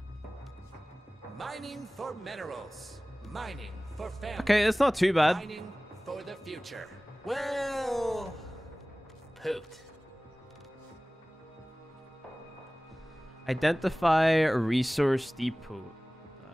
Mining for minerals. Mining for family. Okay, it's not too bad. Mining for the future. Well, pooped. Identify a resource depot.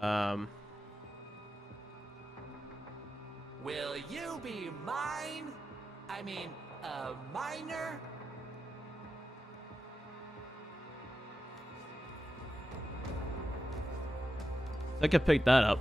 Um, Will you be mine? I mean, a miner? I could pick that up.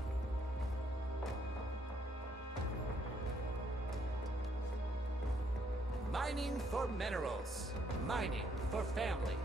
Mining for minerals. Mining for family.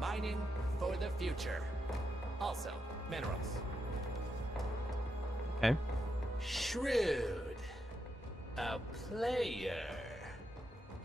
Mining for the future. Also, minerals. Okay. Shrewd. A player.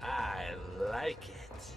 I like it.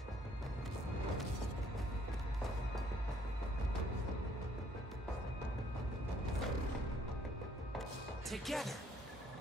Together,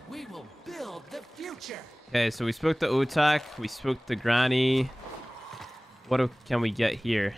we will build the future. Okay, so we spoke to Otak. We spoke to Granny. What can we get here?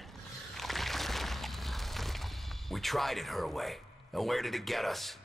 We tried it her way. And where did it get us?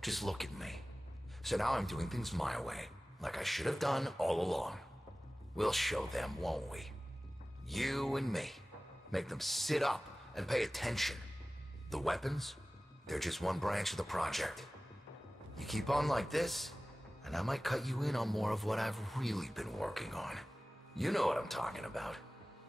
Just look at me. So now I'm doing things my way, like I should have done all along. We'll show them, won't we? You and me. Make them sit up and pay attention. The weapons? They're just one branch of the project. You keep on like this, and I might cut you in on more of what I've really been working on. You know what I'm talking about.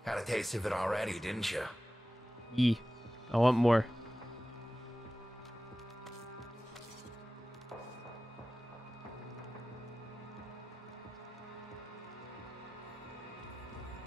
Had a taste of it already, didn't you? Yee. I want more.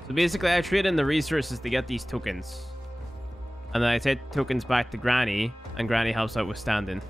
So basically, I trade in the resources to get these tokens. And then I take tokens back to Granny, and Granny helps out with standing.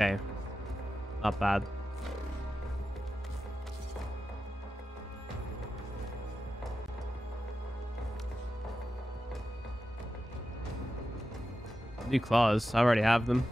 Okay. Not bad. New claws. I already have them.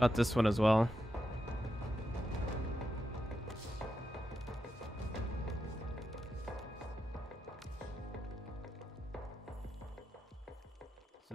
Got this one as well.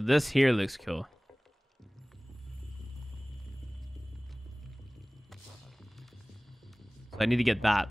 This here looks cool. So I need to get that.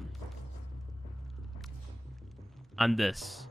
And this.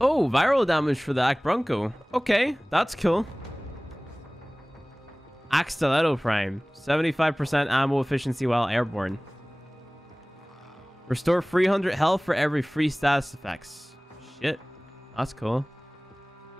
Oh, viral damage for the Akbronco. Okay, that's cool. Akstiletto Prime. 75% ammo efficiency while airborne. Restore 300 health for every free status effects. Shit. That's cool.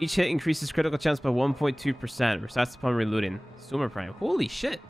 Each hit increases critical chance by 1.2%. Resets upon reloading. Sumer Prime. Holy shit.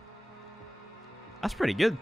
That's pretty good.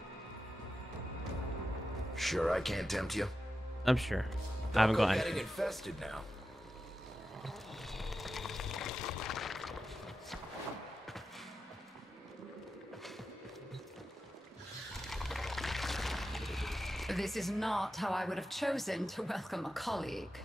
Sure I can't tempt you? I'm sure. I haven't got getting any. infested now. This is not how I would have chosen to welcome a colleague.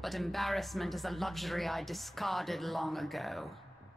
But embarrassment is a luxury I discarded long ago.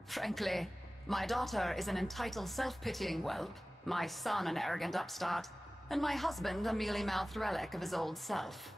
Frankly, my daughter is an entitled self-pitying whelp, my son an arrogant upstart, and my husband a mealy-mouthed relic of his old self.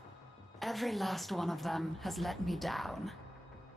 Every last one of them has let me down.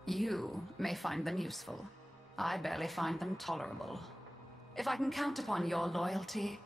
You may find them useful. I barely find them tolerable. If I can count upon your loyalty,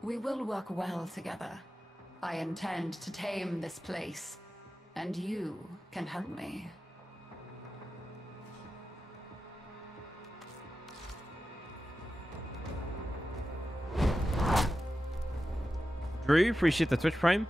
we will work well together. I intend to tame this place, and you can help me. Drew, appreciate the Twitch Prime.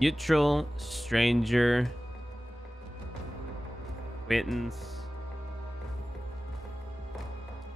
Neutral, stranger, acquaintance,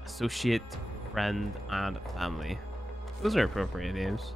associate, friend, and family. Those are appropriate names.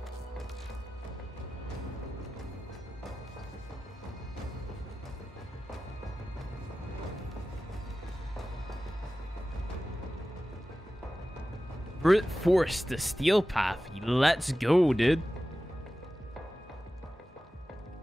Brute force the steel path. Let's go, dude.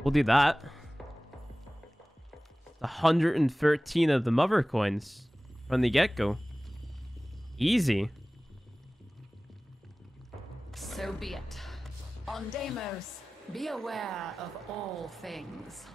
We'll do that. 113 of the mother coins from the get-go. Easy. So be it. On Deimos, be aware of all things.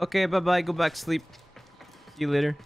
Okay, bye-bye. Go back sleep. See you later.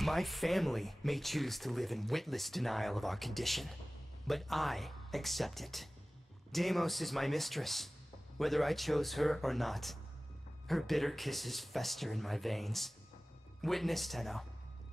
My family may choose to live in witless denial of our condition, but I accept it. Deimos is my mistress, whether I chose her or not. Her bitter kisses fester in my veins. Witness, Tenno,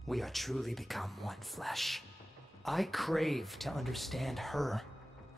we are truly become one flesh. I crave to understand her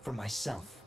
for myself.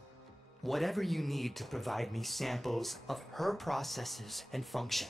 Whatever you need to provide me samples of her processes and function,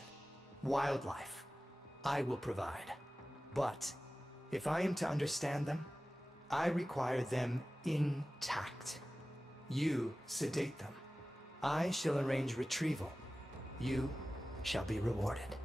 wildlife, I will provide. But if I am to understand them, I require them intact. You sedate them. I shall arrange retrieval. You shall be rewarded.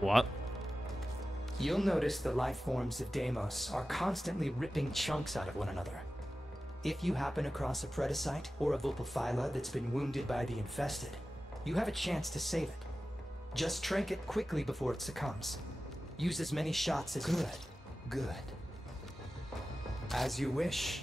What? You'll notice the life forms of Deimos are constantly ripping chunks out of one another. If you happen across a Predasite or a Vulpaphyla that's been wounded by the infested, you have a chance to save it. Just trank it quickly before it succumbs. Use as many shots as good. Good. As you wish.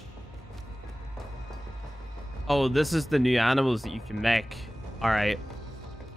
Oh, this is the new animals that you can make. All right.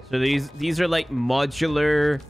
So these these are like modular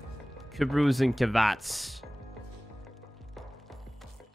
Kubrows and Kavats.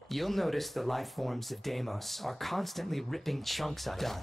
You'll notice the life forms of Deimos are constantly ripping chunks out done.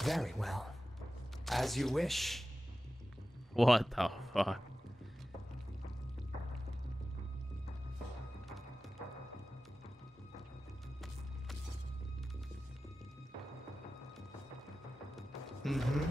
Very well. As you wish. What the fuck? Mm-hmm.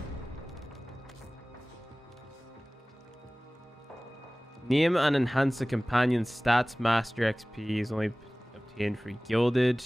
Name and enhance the companion stats. Master XP is only obtained for gilded.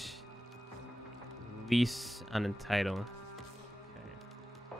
Lease and entitle. Okay.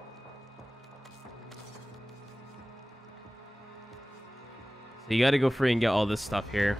So you gotta go free and get all this stuff here.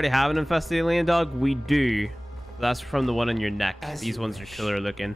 Already have an infested alien dog? We do. That's from the one on your neck. As These you ones wish. are killer looking.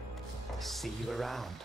See you around.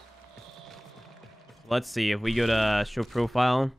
Let's see if we go to show profile,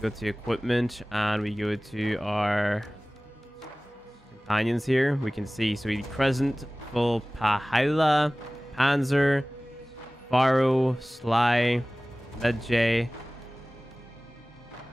go to equipment, and we go to our companions here. We can see so we Crescent, Full Pahila, Panzer, Pharaoh, Sly, Medjay,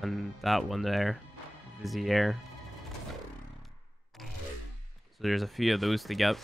and that one there, Vizier. There's a few of those to get.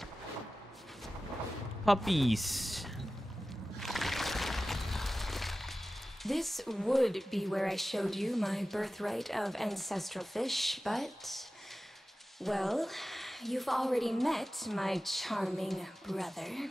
Puppies. This would be where I showed you my birthright of ancestral fish, but. Well, you've already met my charming brother.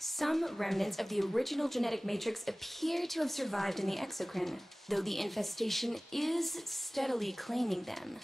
Some remnants of the original genetic matrix appear to have survived in the exocrine, though the infestation is steadily claiming them.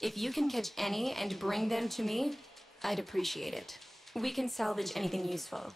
If you can catch any and bring them to me, I'd appreciate it. We can salvage anything useful.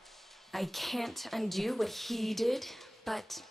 I can't undo what he did, but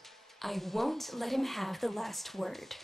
I won't let him have the last word.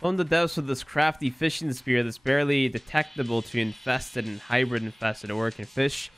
On the depths of this crafty fishing spear that's barely detectable to infested and hybrid infested orc fish.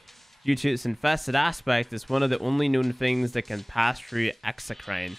Due to its infested aspect, it's one of the only known things that can pass through exocrine.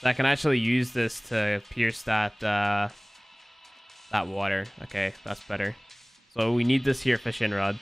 So I can actually use this to pierce that uh, that water. Okay, that's better. So we need this here fishing rod.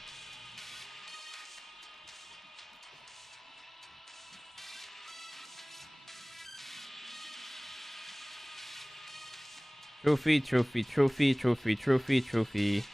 Trophy, trophy, trophy, trophy, trophy, trophy.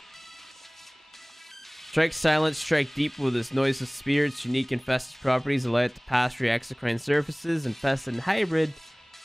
Strike silent, strike deep with its noiseless spear. Its unique infested properties allow it to pass through exocrine surfaces. Infested and hybrid,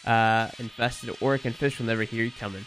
uh, infested Orokin fish will never hear you coming.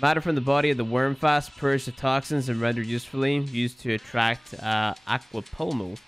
Matter from the body of the worm fast purge the toxins and render usefully used to attract uh, aquapulmo.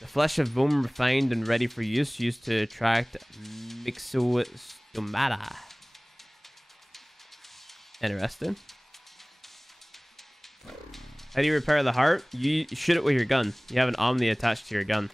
The flesh of bone refined and ready for use, used to attract myxostomata. Interesting. How do you repair the heart? You shoot it with your gun. You have an omni attached to your gun.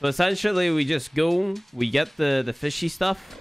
So essentially, we just go, we get the, the fishy stuff.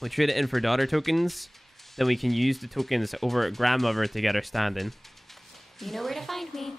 We trade it in for daughter tokens. Then we can use the tokens over at grandmother to get her stand-in. You know where to find me.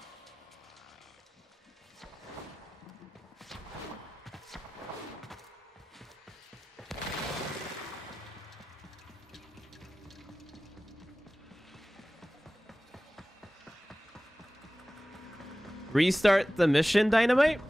Restart the mission, Dynamite.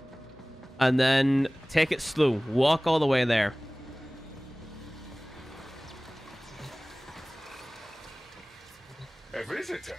And then take it slow. Walk all the way there. A visitor?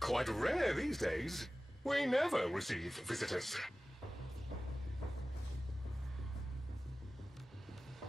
Quite rare these days. We never receive visitors.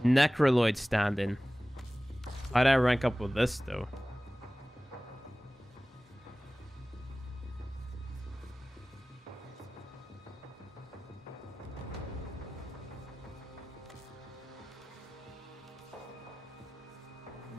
Necraloid stand-in. How'd I rank up with this, though?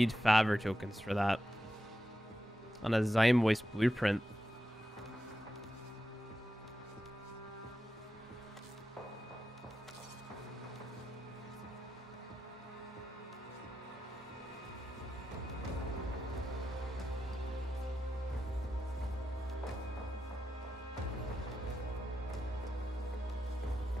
Need favor tokens for that. On a Zymoist blueprint.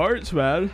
Lot of parts, man.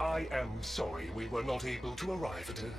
I am sorry we were not able to arrive at her.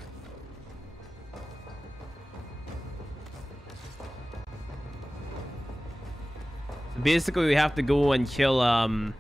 Basically, we have to go and kill um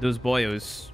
those boyos.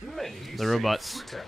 Many The robots. safe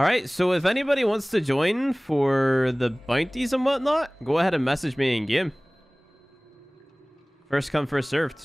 All right, so if anybody wants to join for the bounties and whatnot, go ahead and message me in game. First come, first served.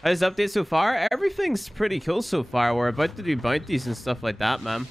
How's the update so far? Everything's pretty cool so far. We're about to do bounties and stuff like that, man.